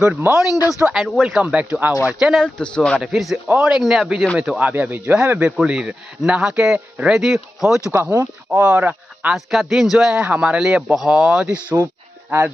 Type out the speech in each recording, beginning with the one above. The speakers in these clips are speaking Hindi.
गुड मॉर्निंग दोस्तों and welcome back to our channel तो स्वागत है फिर से और एक नया वीडियो में। तो अभी अभी जो है, मैं बिल्कुल ही नहा के रेडी हो चुका हूँ। और आज का दिन जो है, हमारे लिए बहुत ही शुभ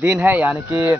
दिन है। यानी कि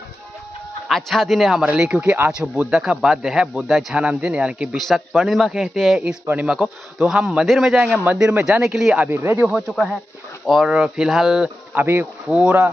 अच्छा दिन है हमारे लिए, क्योंकि आज बुद्ध का बर्थडे है। बुद्ध जन्मदिन, यानी कि विशाख पूर्णिमा कहते हैं इस पूर्णिमा को। तो हम मंदिर में जाएँगे। मंदिर में जाने के लिए अभी रेडी हो चुका है। और फ़िलहाल अभी पूरा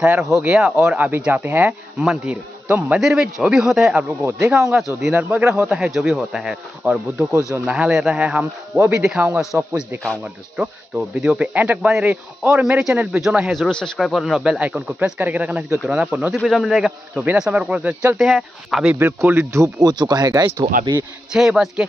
तैयार हो गया और अभी जाते हैं मंदिर। तो मंदिर में जो भी होता है, आप लोगों को दिखाऊँगा, जो डिनर वगैरह होता है, जो भी होता है। और बुद्ध को जो नहा लेता है हम, वो भी दिखाऊँगा, सब कुछ दिखाऊँगा दोस्तों। तो वीडियो पे एंड तक बने रही और मेरे चैनल पे जो ना है, ज़रूर सब्सक्राइब करना बेल आइकन को प्रेस करके रखना, क्योंकि तुरंत आपको नोटिफिकेशन मिलेगा। तो बिना समय को चलते हैं। अभी बिल्कुल धूप उठ चुका है गाइस तो अभी छः बज के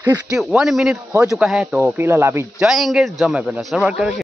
फिफ्टी वन मिनट हो चुका है। तो फ़िलहाल अभी जाएँगे, जब मैं अपना सर्वर करके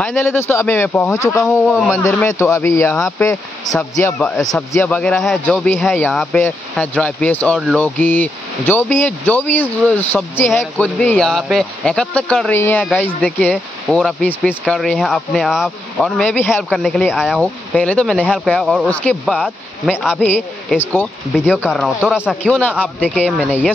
फाइनली दोस्तों, अभी मैं पहुँच चुका हूँ मंदिर में। तो अभी यहाँ पे सब्ज़ियाँ सब्ज़ियाँ वगैरह है, जो भी है, यहाँ पे है ड्राई पीस और लौकी जो भी है, जो भी सब्ज़ी है, कुछ भी यहाँ पे एकत्र कर रही हैं। गाइस देखिए, पूरा पीस पीस कर रही हैं अपने आप। और मैं भी हेल्प करने के लिए आया हूँ। पहले तो मैंने हेल्प किया और उसके बाद मैं अभी इसको वीडियो कर रहा हूँ। थोड़ा सा क्यों ना आप देखें, मैंने ये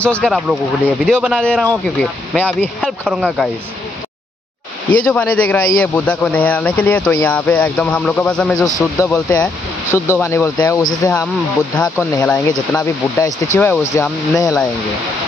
सोचकर आप लोगों के लिए वीडियो बना दे रहा हूँ, क्योंकि मैं अभी हेल्प करूँगा गाइस ये जो पानी देख रहा है, ये बुद्धा को नहलाने के लिए तो यहाँ पे एकदम हम लोग का भाषा में जो शुद्ध बोलते हैं, शुद्ध पानी बोलते हैं, उसी से हम बुद्धा को नहलाएँगे। जितना भी बुद्धा स्टेचू है उससे हम नहलाएँगे।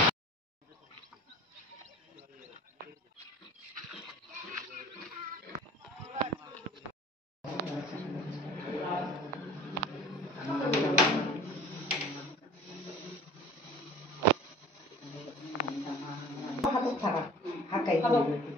re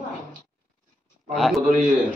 아들이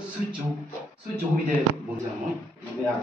수조 수조미대 뭐잖아? 내가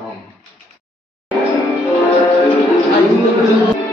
아니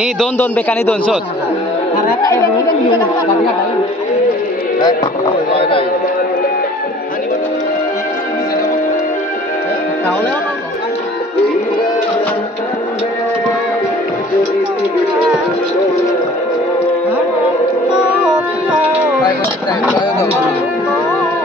ini don don बेकानी दोन सोद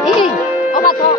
Ih, obat kok.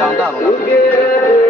Jangan.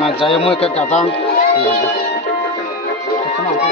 mà chạy mua cái cả tăng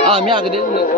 à mi à cái đấy cũng được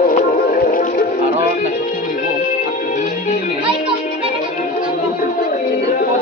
à đó là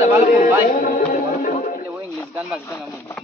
cái gì vậy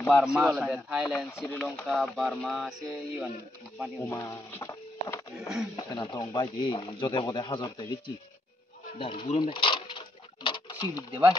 Burma, Thailand, Sri Lanka, Burma, say even. Uma, can I talk by the Jodebo the Hazard? Dari burung deh silik deh bay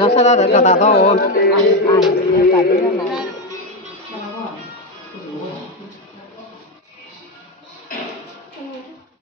जसा दा गदा दा ओ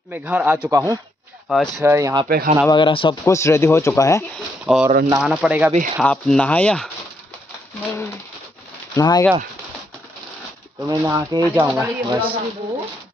मैं घर आ चुका हूँ। अच्छा यहाँ पे खाना वगैरह सब कुछ रेडी हो चुका है। और नहाना पड़ेगा भी आप नहाया? नहाएगा? तो मैं नहा के ही जाऊँगा। बस।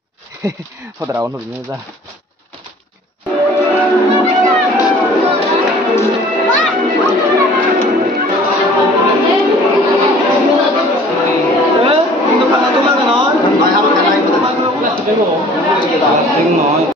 호들아 오늘 인사 Đúng rồi.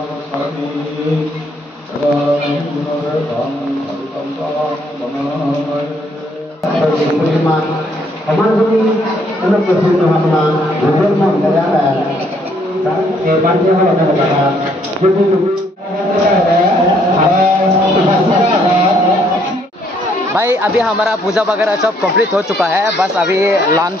भाई, अभी हमारा पूजा वगैरह सब कंप्लीट हो चुका है। बस अभी लंच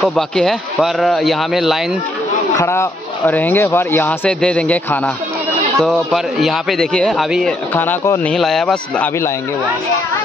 को बाकी है, पर यहाँ में लाइन खड़ा रहेंगे पर यहाँ से दे देंगे खाना। तो पर यहाँ पे देखिए, अभी खाना को नहीं लाया, बस अभी लाएँगे वहाँ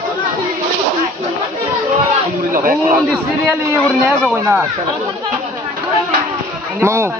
mau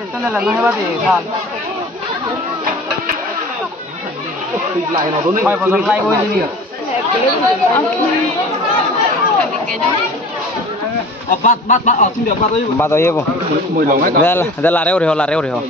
bắt bắt bắt ở xin được bắt đấy bắt tôi vô mùi lòng ấy đây là đây là rêu rồi là rêu rồi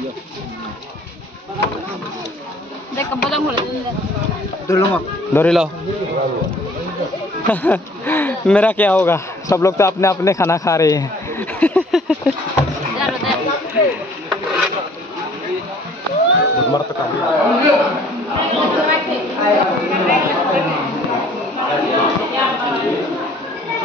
Đây cầm bao nhiêu lần? từ lúc mà डोरी लो मेरा क्या होगा सब लोग तो अपने अपने खाना खा रहे हैं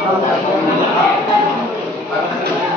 Thank daro.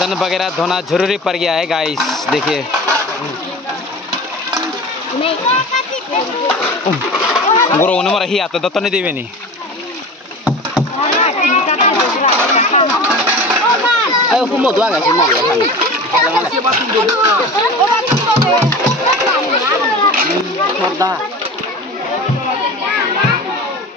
बर्तन वगैरह धोना ज़रूरी पड़ गया है गाइस देखिए। गुरु उन्हें मरा ही आता दत्त नहीं देवे नहीं। Ayo, aku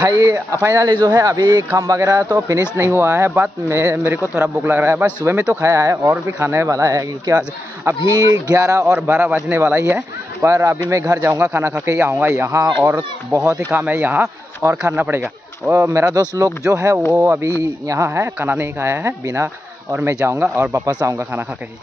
भाई फाइनली जो है अभी काम वगैरह तो फिनिश नहीं हुआ है बट मैं, मेरे को थोड़ा भूख लग रहा है। बस सुबह में तो खाया है, और भी खाने वाला है, क्योंकि आज अभी 11 और 12 बजने वाला ही है। पर अभी मैं घर जाऊँगा, खाना खा के ही आऊँगा यहाँ, और बहुत ही काम है यहाँ, और खाना पड़ेगा। और मेरा दोस्त लोग जो है, वो अभी यहाँ है, खाना नहीं खाया है, बिना, और मैं जाऊँगा, और वापस आऊँगा खाना खा के ही।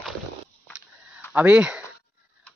अभी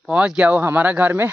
पहुँच गया वो हमारा घर में।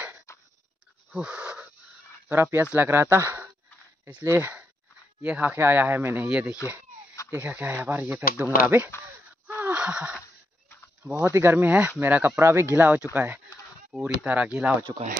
थोड़ा प्यास लग रहा था। इसलिए ये खा के आया है मैंने। ये देखिए, ये खा के आया बार ये फेंक दूँगा अभी। बहुत ही गर्मी है। मेरा कपड़ा भी गीला हो चुका है। पूरी तरह गीला हो चुका है।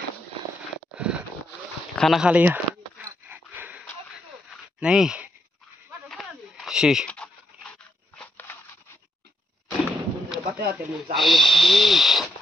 खाना खा लिया? नहीं। शी। का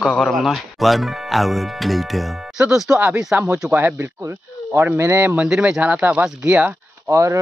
गरम ना One hour later. सो दोस्तों अभी शाम हो चुका है बिल्कुल और मैंने मंदिर में जाना था बस गया और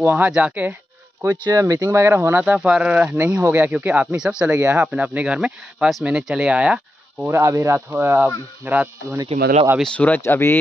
वहाँ जाके कुछ मीटिंग वगैरह होना था पर नहीं हो गया क्योंकि आदमी सब चले गया है अपने अपने घर में बस मैंने चले आया और अभी रात हो रात होने की मतलब अभी सूरज अभी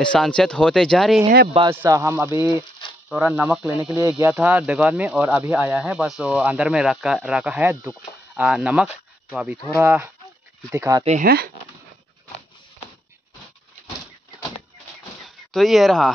सनसेट होते जा रही है बस हम अभी थोड़ा नमक लेने के लिए गया था दुकान में और अभी आया है बस वो अंदर में रखा रखा है आ, नमक। तो अभी थोड़ा दिखाते हैं। तो ये रहा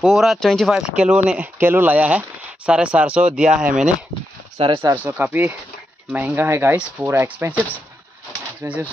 पूरा ट्वेंटी फाइव किलो ने किलो लाया है। साढ़े चार सौ दिया है मैंने। साढ़े चार सौ काफ़ी महँगा है गाइस पूरा एक्सपेंसिव एक्सपेंसिव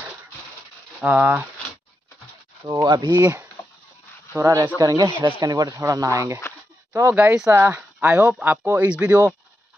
तो अभी थोड़ा रेस्ट करेंगे। रेस्ट करने के बाद थोड़ा नहाएँगे। तो गाइस आई होप आपको इस वीडियो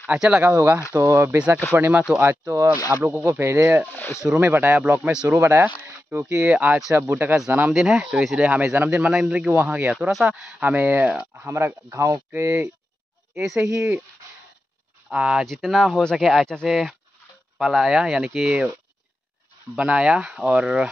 अच्छा लगा होगा। तो बैसाख पूर्णिमा तो आज तो आप लोगों को पहले शुरू में बताया ब्लॉग में शुरू बताया क्योंकि आज बुड्ढा का जन्मदिन है तो इसलिए हमें जन्मदिन मनाने के वहाँ गया। थोड़ा सा हमें हमारा गाँव के ऐसे ही आ, जितना हो सके अच्छा से पलाया यानी कि बनाया और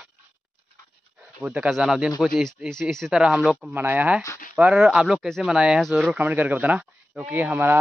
बुद्ध का जन्मदिन कुछ इस, इसी इसी तरह हम लोग मनाया है। पर आप लोग कैसे मनाए हैं ज़रूर कमेंट करके बताना क्योंकि हमारा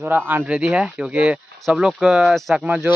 थोड़ा अनरेडी है क्योंकि सब लोग सकमा जो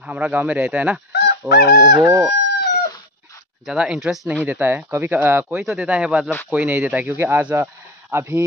हमारा गाँव में रहता है ना वो वो ज़्यादा इंटरेस्ट नहीं देता है। कभी आ, कोई तो देता है मतलब कोई नहीं देता है क्योंकि आज अभी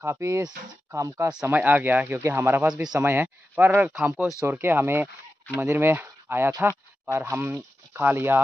काफ़ी काम का समय आ गया क्योंकि हमारे पास भी समय है पर काम को छोड़ के हमें मंदिर में आया था पर हम खा लिया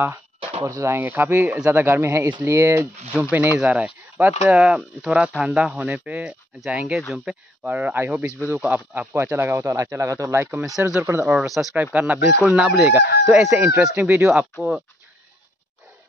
और जाएँगे। काफ़ी ज़्यादा गर्मी है इसलिए जूम पे नहीं जा रहा है। बट थोड़ा ठंडा होने पे जाएँगे जूम पे। और आई होप इस वीडियो को आप, आपको अच्छा लगा हो तो अच्छा लगा तो लाइक कमेंट शेयर ज़रूर करना और सब्सक्राइब करना बिल्कुल ना भूलिएगा। तो ऐसे इंटरेस्टिंग वीडियो आपको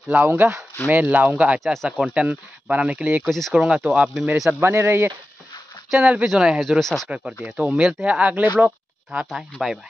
लाऊँगा। मैं लाऊँगा अच्छा अच्छा कंटेंट बनाने के लिए कोशिश करूँगा। तो आप भी मेरे साथ बने रहिए। चैनल पे जो नए हैं ज़रूर सब्सक्राइब कर दिए। तो मिलते हैं अगले ब्लॉग। था बाय बाय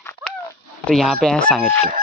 तो यहाँ पे है सांगेट के।